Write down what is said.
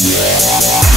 Yeah.